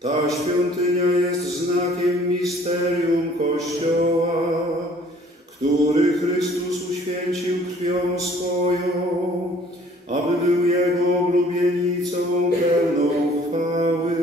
Ta świątynia jest znakiem misterium Kościoła, który Chrystus uświęcił krwią swoją, aby był Jego oblubienicą pełną chwały,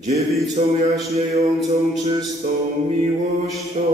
dziewicą jaśniejącą czystą miłością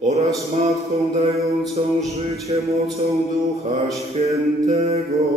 oraz Matką dającą życie mocą Ducha Świętego.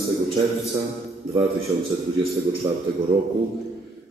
Dnia 15 czerwca 2024 roku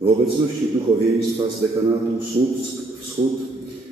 w obecności duchowieństwa z dekanatu Słupsk Wschód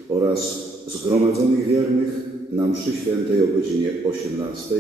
oraz zgromadzonych wiernych na mszy świętej o godzinie 18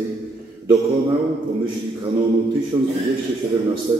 dokonał po myśli kanonu 1217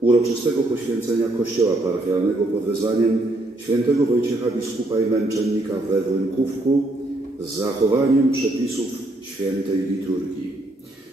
uroczystego poświęcenia kościoła parafialnego pod wezwaniem świętego Wojciecha biskupa i męczennika we Włynkówku z zachowaniem przepisów świętej liturgii.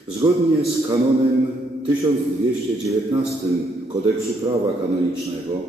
Zgodnie z kanonem 1219 Kodeksu Prawa Kanonicznego,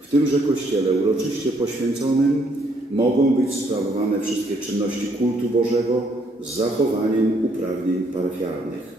w tymże kościele uroczyście poświęconym mogą być sprawowane wszystkie czynności kultu Bożego z zachowaniem uprawnień parafialnych.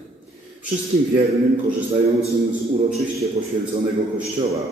Wszystkim wiernym korzystającym z uroczyście poświęconego kościoła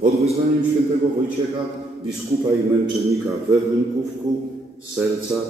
pod wyznaniem świętego Wojciecha, biskupa i męczennika we Wrynkówku, z serca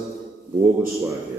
błogosławie.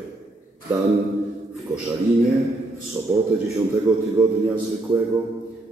Dan w Koszalinie w sobotę 10 tygodnia zwykłego,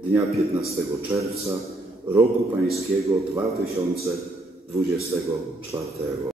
dnia 15 czerwca roku pańskiego 2024.